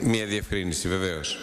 Μια διευκρίνηση βεβαίως.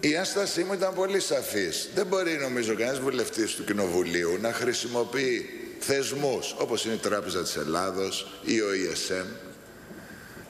Η ένστασή μου ήταν πολύ σαφής. Δεν μπορεί νομίζω κανένας βουλευτής του Κοινοβουλίου να χρησιμοποιεί θεσμούς όπως είναι η Τράπεζα της Ελλάδος ή ο ESM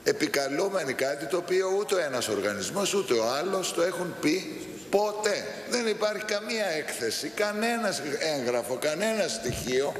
επικαλούμενοι κάτι το οποίο ούτε ο ένας οργανισμός ούτε ο άλλος το έχουν πει ποτέ. Δεν υπάρχει καμία έκθεση, κανένας έγγραφο, κανένα στοιχείο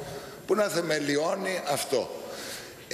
που να θεμελιώνει αυτό.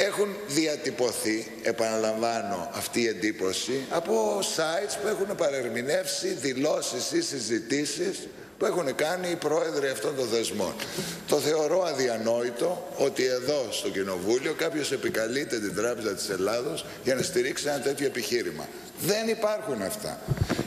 Έχουν διατυπωθεί, επαναλαμβάνω αυτή η εντύπωση, από sites που έχουν παρερμηνεύσει δηλώσεις ή συζητήσεις που έχουν κάνει οι πρόεδροι αυτών των δεσμών. Το θεωρώ αδιανόητο ότι εδώ στο Κοινοβούλιο κάποιος επικαλείται την Τράπεζα της Ελλάδος για να στηρίξει ένα τέτοιο επιχείρημα. Δεν υπάρχουν αυτά.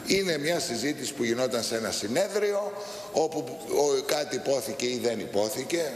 Είναι μια συζήτηση που γινόταν σε ένα συνέδριο όπου κάτι υπόθηκε ή δεν υπόθηκε,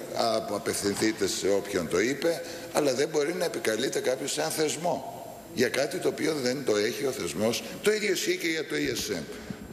απευθυνθείτε σε όποιον το είπε, αλλά δεν μπορεί να επικαλείται κάποιος σε ένα θεσμό για κάτι το οποίο δεν το έχει ο θεσμός. Το ίδιο ισχύει και για το ESM.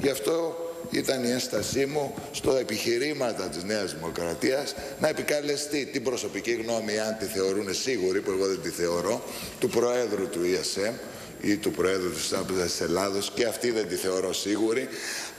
Γι' αυτό ήταν η ένστασή μου στο επιχειρήματα της Νέας Δημοκρατίας να επικαλεστεί την προσωπική γνώμη αν τη θεωρούν σίγουρη, που εγώ δεν τη θεωρώ, του Προέδρου του ESM ή του Προέδρου της Τράπεζας της Ελλάδος και αυτή δεν τη θεωρώ σίγουρη,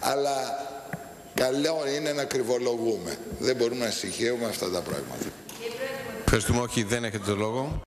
αλλά καλό είναι να κρυβολογούμε. Δεν μπορούμε να συγχαίουμε αυτά τα πράγματα. Ευχαριστούμε. Όχι, δεν έχετε το λόγο.